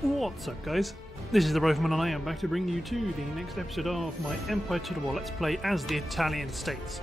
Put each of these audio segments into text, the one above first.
What's up guys? This is the Rifleman and I am back to bring you to the next episode of my Empire Total War Let's Play as the Italian States.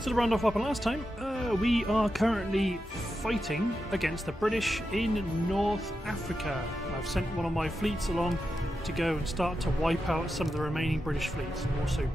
So to round off happened last time, uh, we are currently fighting against the British in North Africa. I've sent one of my fleets along to go and start to wipe out some of the remaining British fleets and also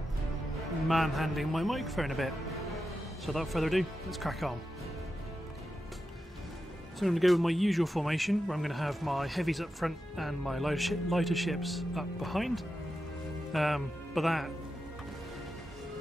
manhandling my microphone a bit. So without further ado, let's crack on. So I'm going to go with my usual formation, where I'm going to have my heavies up front and my lighter, lighter ships up behind. Um, but that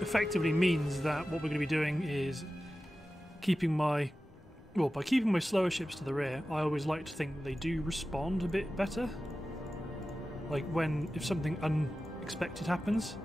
effectively means that what we're going to be doing is keeping my well by keeping my slower ships to the rear I always like to think they do respond a bit better like when if something unexpected happens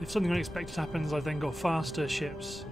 if something unexpected happens I've then got faster ships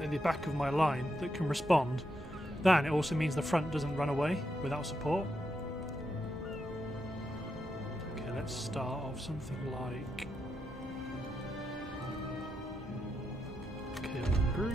in, the back of my line that can respond then it also means the front doesn't run away without support okay let's start off something like Kill group.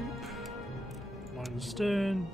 Line stern.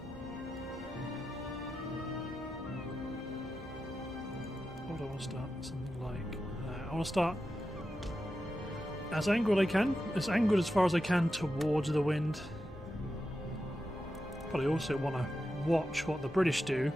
I want to start? Something like that. I want to start as angled I can, as angled as far as I can towards the wind. I also want to watch what the British do.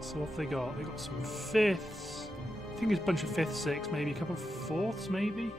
So what have they got? They got some fifths. I think it's a bunch of fifths, six, maybe a couple of fourths, maybe.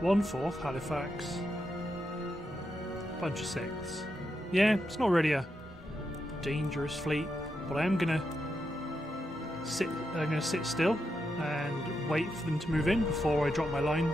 One fourth, Halifax. Bunch of sixths. Yeah, it's not really a dangerous fleet, but I am gonna sit. I'm gonna sit still and wait for them to move in before I drop my line.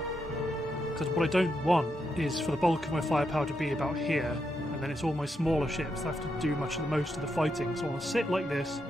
Because what I don't want is for the bulk of my firepower to be about here, and then it's all my smaller ships that have to do much of the most of the fighting. So I want to sit like this,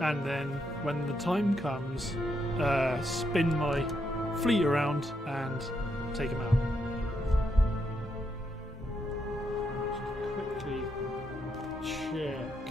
and then when the time comes, uh, spin my fleet around and take them out. Just quickly check.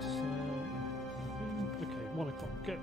So, okay, one o'clock. Go.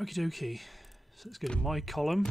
Okie dokie. So let's go to my column.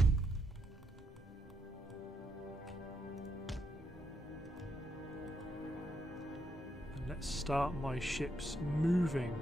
And let's start my ships moving.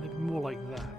Maybe more like that.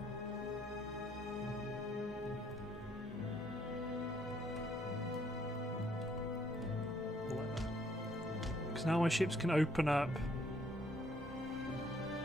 Because now my ships can open up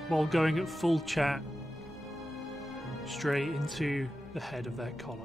while going at full chat straight into the head of their column.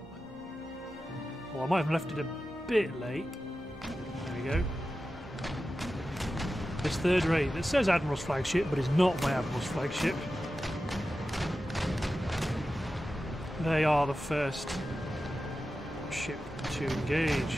Well, I might have left it a bit late. There we go. This third rate that says Admiral's flagship, but is not my Admiral's flagship. They are the first ship to engage.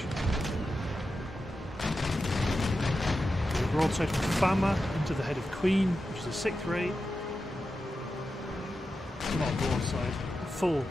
We broadside from Fama into the head of Queen, which is a sixth rate. Not broadside, full.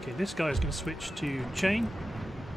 Okay, this guy is going to switch to chain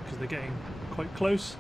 because they're getting quite close.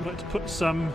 I'd like to put some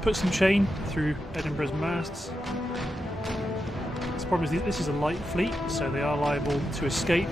put some chain through Edinburgh's masts. The problem is this is a light fleet, so they are liable to escape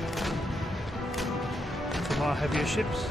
our heavier ships.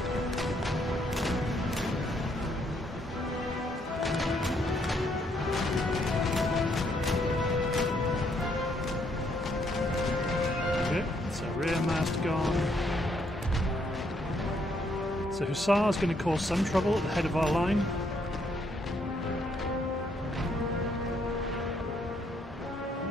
Okay, so rear mast gone. So Hussar is going to cause some trouble at the head of our line.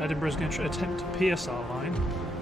Edinburgh is going to attempt to pierce our line.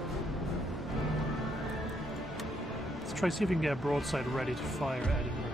Try see if we can get a broadside ready to fire at Edinburgh.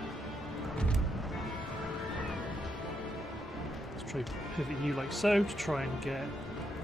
Let's try pivot you like so to try and get...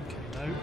Okay, no.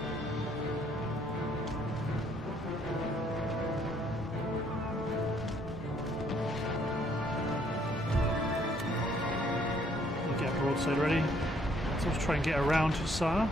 Get broadside ready. Let's try and get around to Hussar.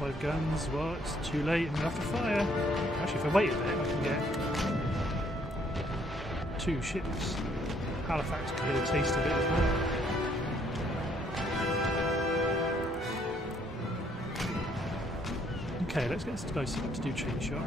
Five guns. Well, it's too late. Have to fire. Actually, if I wait a bit, I can get two ships. Halifax could get a taste of it as well. Okay, let's get this guy set to do chain shot.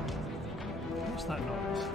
What's that noise?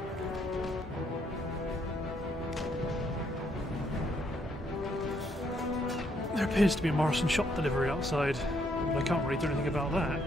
There appears to be a Morrison shot delivery outside, I can't really do anything about that.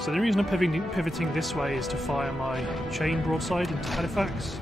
So the reason I'm pivoting, pivoting this way is to fire my chain broadside into Halifax.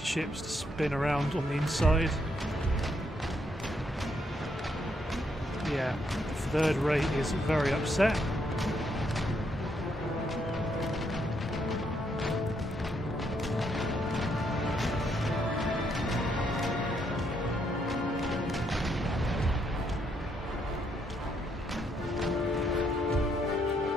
Lighter ships to spin around on the inside. Yeah, the third rate is very upset.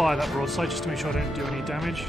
Fire that broadside just to make sure I don't do any damage.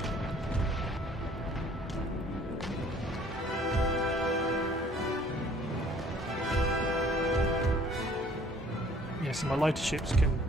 Yeah, so my lighter ships can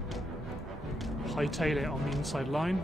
hightail it on the inside line.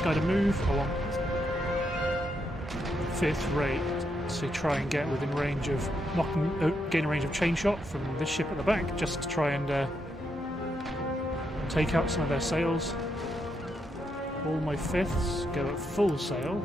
This guy to move. I want fifth rate to try and get within range of knocking, uh, gain a range of chain shot from this ship at the back, just to try and uh, take out some of their sails. All my fifths go at full sail.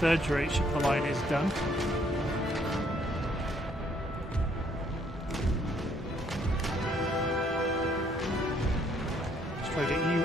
Third ship of the line is done. Let's try to get you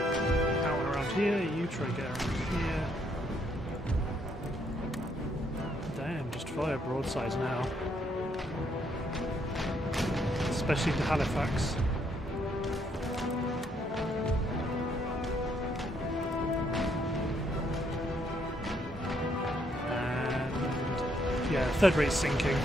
out and around here, you try to get around here. Damn, just fire broadsides now. Especially to Halifax. Third rate's sinking.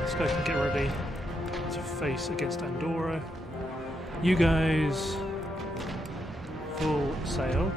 This guy and get ready to face against Andorra. You guys, full sail.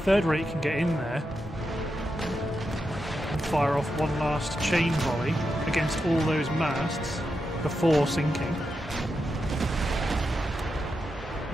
Third rate can get in there and fire off one last chain volley against all those masts before sinking.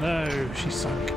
No, she sunk.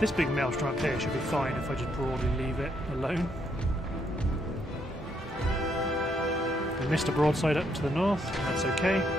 This big maelstrom up here should be fine if I just broadly leave it alone. We missed a broadside up to the north, that's okay.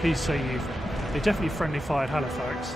Please say you've... They definitely friendly fired Halifax.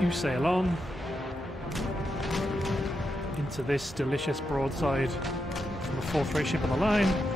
You sail on into this delicious broadside from the fourth rate ship on the line.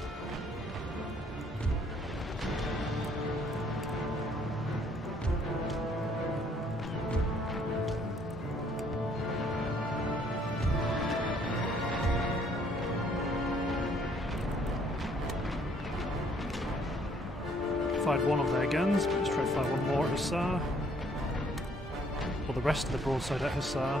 Broadside at Hussar.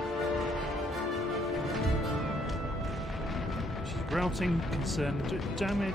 She's routing, concerned damage.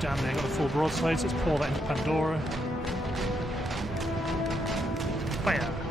Damn, they got a full broadside, so let's pour that into Pandora. Fire!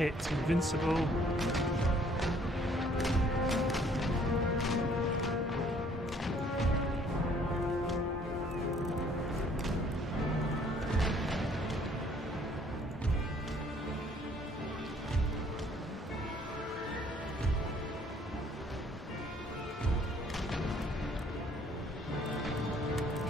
Hit Invincible.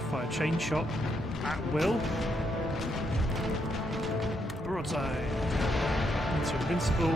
Fire chain shot at will. Broadside. Invincible.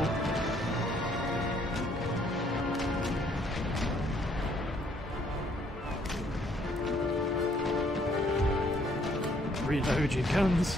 Reload your guns.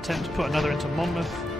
Attempt to put another into Monmouth.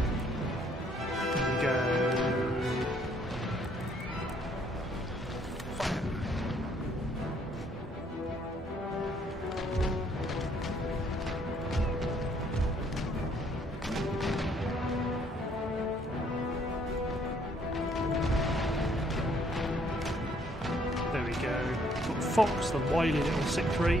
Little three.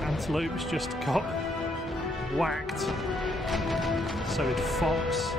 Antelope's just got whacked. So did Fox.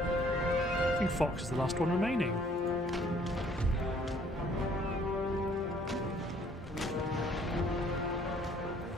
I think Fox is the last one remaining.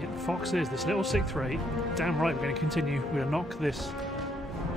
Yep, Fox is this little sick three. Damn right, we're going to continue. We're going to knock this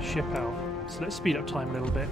ship out. So let's speed up time a little bit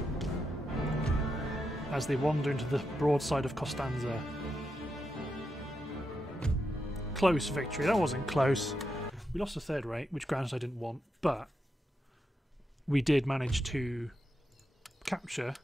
as they wander into the broadside of Costanza. Close victory. That wasn't close. We lost a third rate, which granted I didn't want, but we did manage to capture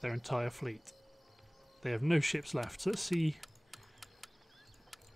their entire fleet. They have no ships left. Let's see.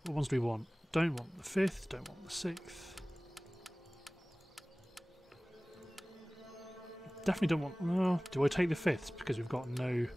What ones do we want? Don't want the fifth, don't want the sixth. Definitely don't want. Do I take the fifth? Because we've got no.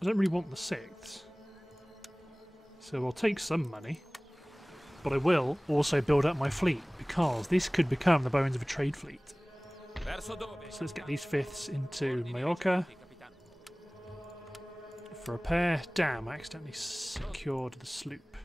I don't really want the sixth. So I'll take some money. But I will also build up my fleet because this could become the bones of a trade fleet. So let's get these fifths into Mallorca for repair. Damn, I accidentally secured the sloop.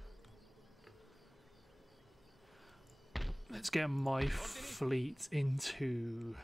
Let's get my fleet into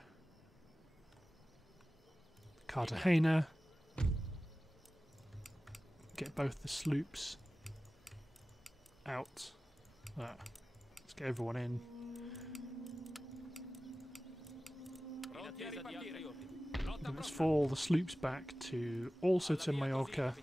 Cartagena. Get both the sloops out. Ah, let's get everyone in. Let's fall the sloops back to also to Mallorca.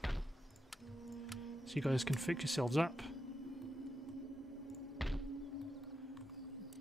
So you guys can fix yourselves up.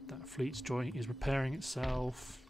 That fleet's joint is repairing itself.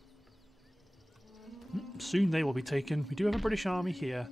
Soon they will be taken. We do have a British army here,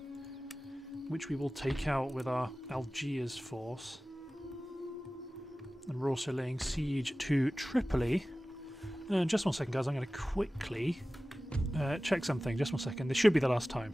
which we will take out with our Algiers force. And we're also laying siege to Tripoli. Uh, just one second, guys. I'm going to quickly uh, check something. Just one second. This should be the last time.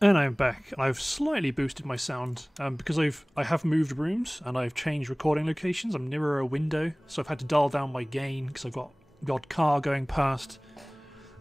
And I'm back. I've slightly boosted my sound um, because I've I have moved rooms and I've changed recording locations. I'm nearer a window, so I've had to dial down my gain because I've got odd car going past.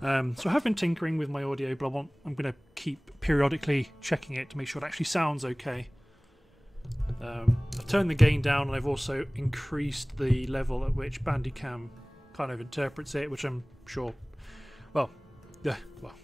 Um, so I have been tinkering with my audio, but I want I'm going to keep periodically checking it to make sure it actually sounds okay. Um, I've turned the gain down and I've also increased the level at which Bandicam kind of interprets it, which I'm sure, well, yeah, well,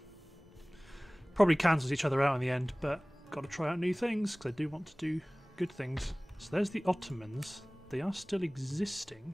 probably cancels each other out in the end, but got to try out new things because I do want to do good things. So there's the Ottomans. They are still existing.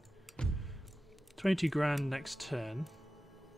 22 grand next turn.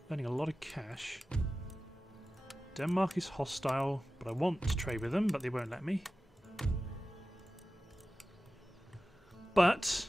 Earning a lot of cash. Denmark is hostile, but I want to trade with them, but they won't let me. But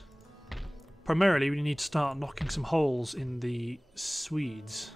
primarily we need to start knocking some holes in the Swedes.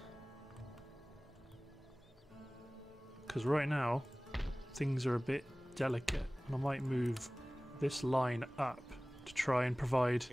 Because right now things are a bit delicate and I might move this line up to try and provide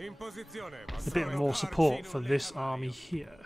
a bit more support for this army here.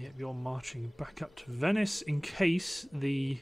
Yep, you're marching back up to Venice in case the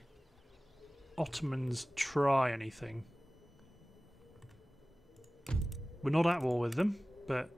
Ottomans try anything. We're not at war with them, but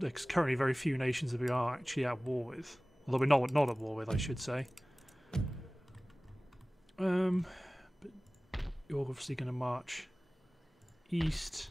there's currently very few nations that we are actually at war with. Although we're not, not at war with, I should say. Um, but you're obviously going to march east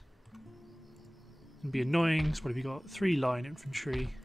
and be annoying. So what have you got? Three line infantry.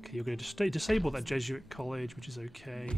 Okay, you're going to disable that Jesuit college, which is okay.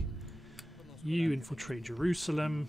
You infiltrate Jerusalem.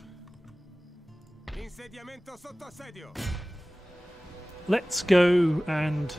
Let's go and...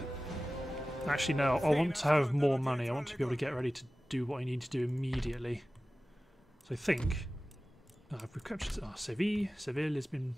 Actually, no, I want to have more money. I want to be able to get ready to do what I need to do immediately. So I think... Uh, we've captured oh, Seville. Seville has been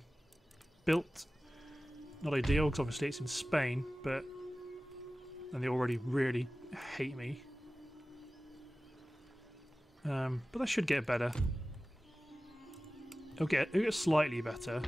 built. Not ideal, because obviously it's in Spain, but... And they already really hate me. Um, but that should get better. It'll get, it'll slightly better.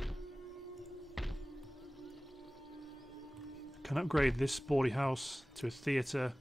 Can upgrade this sporty house to a theatre.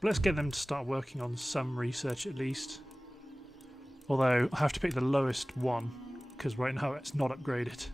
But let's get them to start working on some research at least. Although, I have to pick the lowest one, because right now it's not upgraded.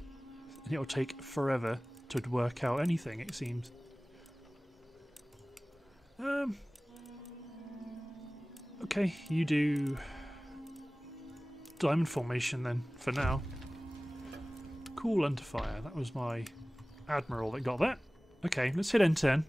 And it'll take forever to work out anything, it seems. Um. Okay, you do diamond formation then, for now. Cool under fire. That was my admiral that got that. Okay, let's hit N10.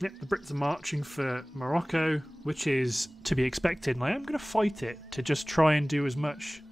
Yep, the Brits are marching for Morocco, which is to be expected, and I am going to fight it to just try and do as much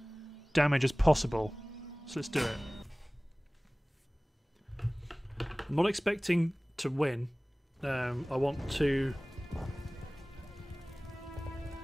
damage as possible. So let's do it. I'm not expecting to win. Um, I want to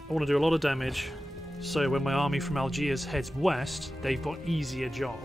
I want to do a lot of damage, so when my army from Algiers heads west, they've got easier job.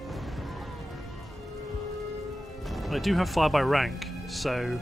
And I do have fire by rank, so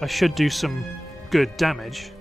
I should do some good damage.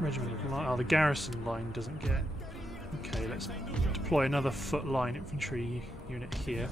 Regiment. Oh, the garrison line doesn't get. Okay, let's deploy another foot line infantry unit here.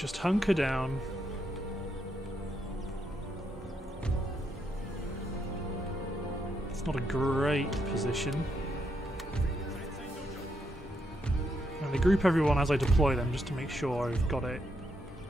Just hunker down. It's not a great position. And I group everyone as I deploy them just to make sure I've got it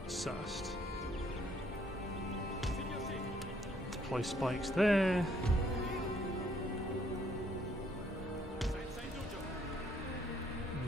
sussed. Deploy spikes there.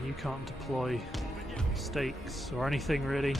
you can't deploy stakes or anything really.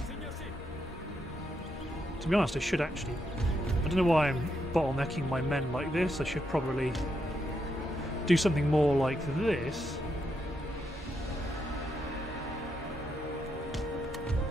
To be honest, I should actually... I don't know why I'm bottlenecking my men like this. I should probably do something more like this.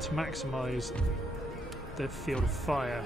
to maximise their field of fire.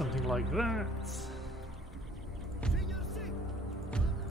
Something like that.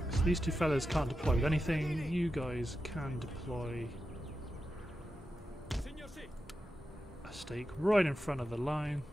So these two fellas can't deploy with anything. You guys can deploy a stake right in front of the line.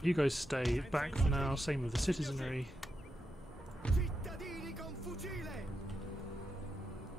You guys stay back for now. Same with the citizenry.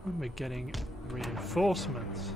When we're getting reinforcements.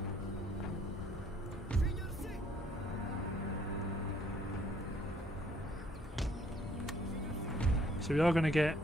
So we are going to get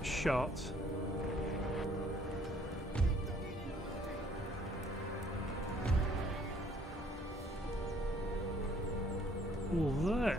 shot. Although...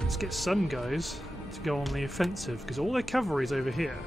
Let's get some guys to go on the offensive because all their cavalry's over here.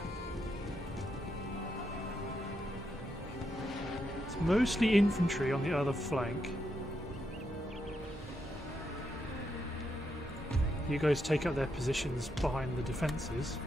Mostly infantry on the other flank. You guys take up their positions behind the defences.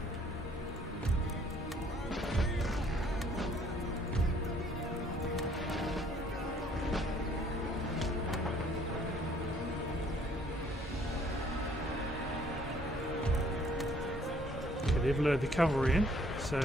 Okay, they've lured the cavalry in, so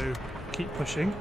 keep pushing.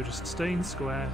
So just stay in square.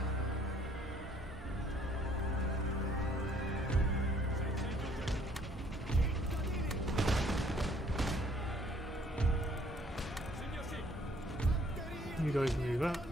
You guys move up.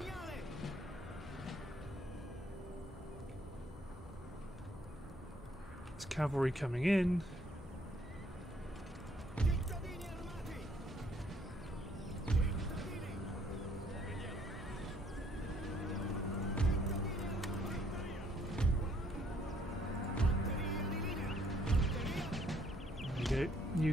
It's cavalry coming in.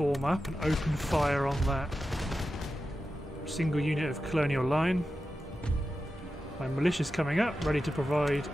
Form up and open fire on that single unit of colonial line. My militia's coming up, ready to provide.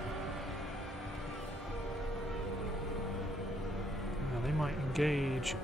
Now they might engage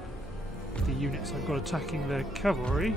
the units I've got attacking their cavalry.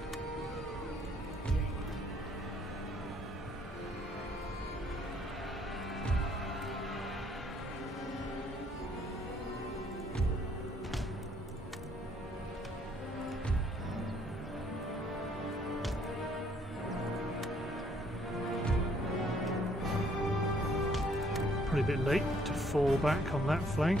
On that flank.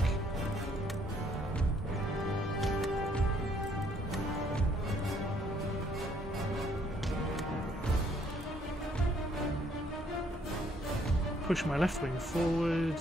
Push my left wing forward.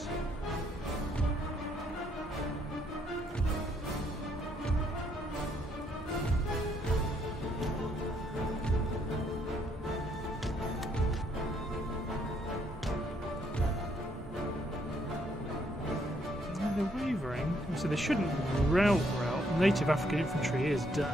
They're wavering, so they shouldn't rout route. Native African infantry is done.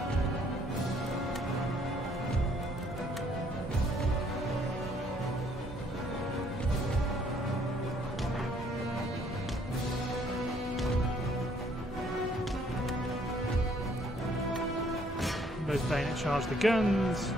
Those bayonet charge the guns.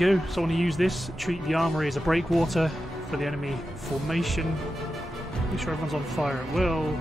Go. So I want to use this, treat the armory as a breakwater for the enemy formation. Make sure everyone's on fire at will.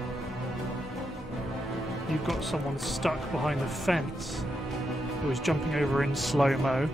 You've got someone stuck behind the fence who is jumping over in slow-mo.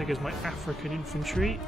There goes my African infantry.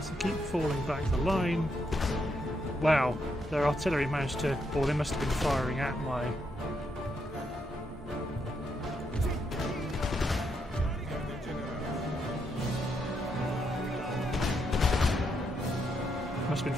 So keep falling back the line. Wow, their artillery managed to, or they must have been firing at my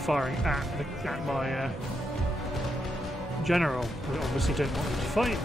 firing at the, at my uh, general. We obviously don't want them to fight.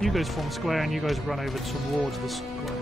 You guys form square, and you guys run over towards the square.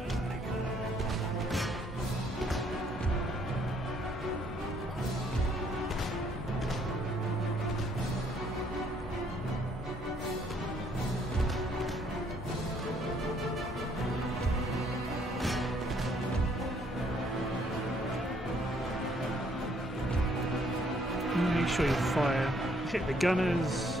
Sure you fire, hit the gunners.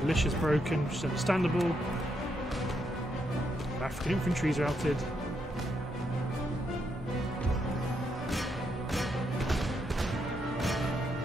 Militia's broken, which is understandable. African infantry's routed.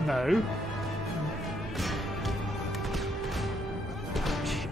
No.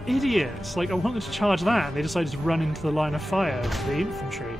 Idiots! Like, I want them to charge that, and they decided to run into the line of fire of the infantry.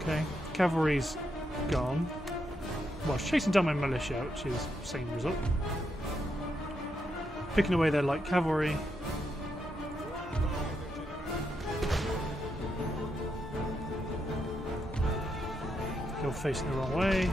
Okay, cavalry's gone. Well, chasing down my militia, which is same result. Picking away their light cavalry. You're facing the wrong way.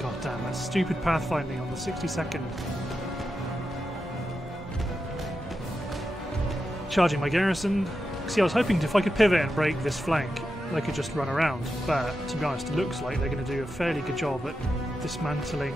God damn, that stupid pathfinding on the 62nd. Charging my garrison. See, I was hoping if I could pivot and break this flank, they could just run around. But to be honest, it looks like they're going to do a fairly good job at dismantling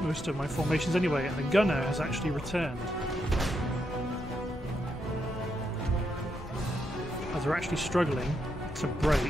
most of my formations anyway, and the gunner has actually returned. As they're actually struggling to break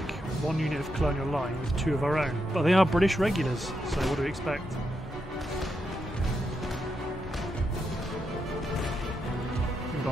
one unit of colonial line with two of our own. But they are British regulars, so what do we expect?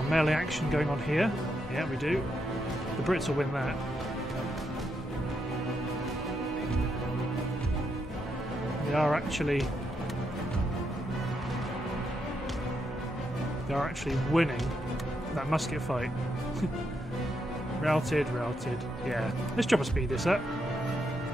We've melee action going on here. Yeah, we do. The Brits will win that. They are actually they are actually winning that musket fight. routed, routed. Yeah, let's try to speed this up.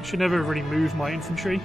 Should never have really moved my infantry.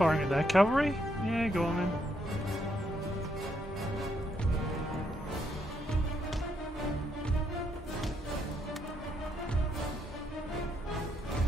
Firing at their cavalry? Yeah, go on then.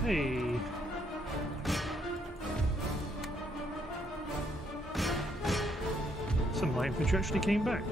Hey. Some light infantry actually came back.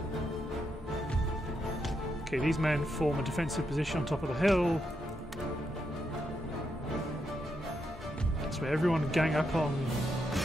Okay, these men form a defensive position on top of the hill. That's where everyone gang up on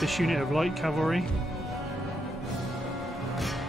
this unit of light cavalry.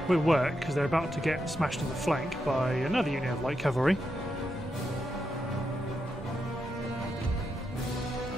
Will work because they're about to get smashed in the flank by another unit of light cavalry.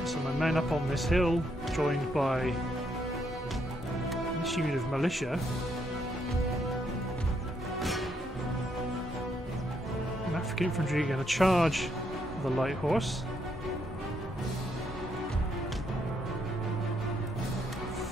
So my men up on this hill, joined by this unit of militia. And African infantry are going to charge the light horse.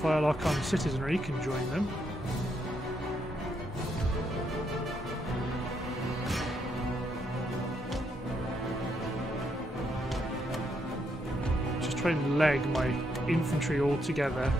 Firelock citizenry can join them. Just try and leg my infantry all together.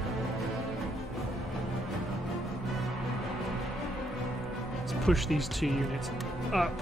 Let's push these two units up.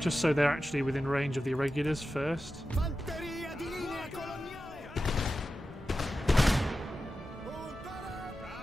Just so they're actually within range of the irregulars first.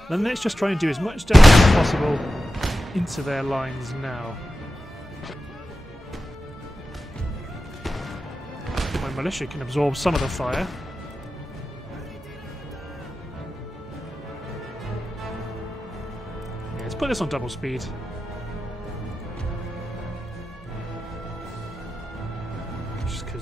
Then let's just try and do as much damage as possible into their lines now. My militia can absorb some of the fire. Yeah, it's put this on double speed.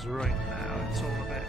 Right now it's all a bit.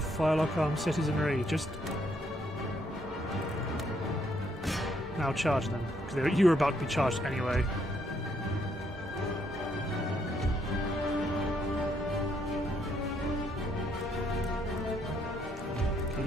Firelock armed citizenry, just now charge them because you were about to be charged anyway.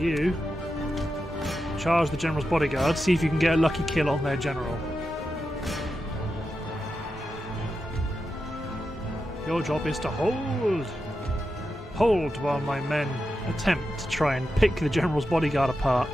You charge the general's bodyguard. See if you can get a lucky kill on their general. Your job is to hold. Hold while my men attempt to try and pick the general's bodyguard apart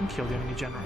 and kill the enemy general.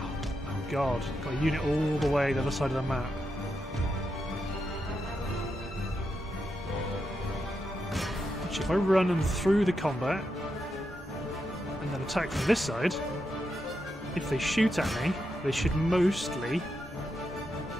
Oh god, got a unit all the way the other side of the map. Which if I run them through the combat and then attack from this side, if they shoot at me, they should mostly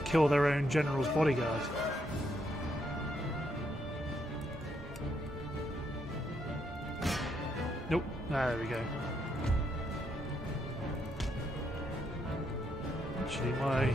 kill their own general's bodyguard. Nope. Ah, there we go. Actually, my...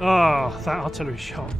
Oh, that artillery shot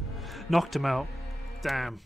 knocked him out. Damn.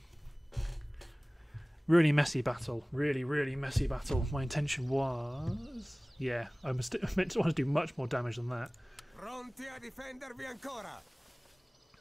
Really messy battle. Really, really messy battle. My intention was... Yeah, I must meant to want to do much more damage than that. Pronti a difendervi ancora?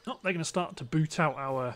Oh, they're going to start to boot out our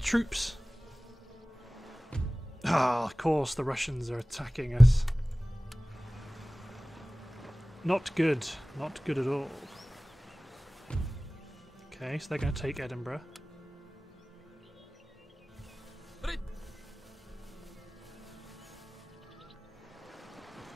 troops. Ah, of course, the Russians are attacking us. Not good. Not good at all. Okay, so they're going to take Edinburgh.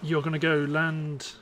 You're going to go land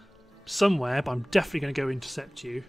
somewhere, but I'm definitely going to go intercept you.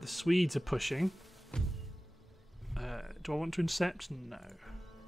The Swedes are pushing. Uh, do I want to intercept? No.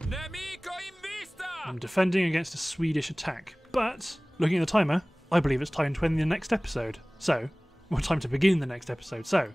Nemico in vista! I'm defending against a Swedish attack, but looking at the timer, I believe it's time to end the next episode. So, well, time to begin the next episode. So,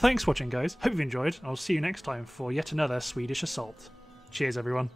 thanks for watching, guys. Hope you've enjoyed. I'll see you next time for yet another Swedish assault. Cheers, everyone.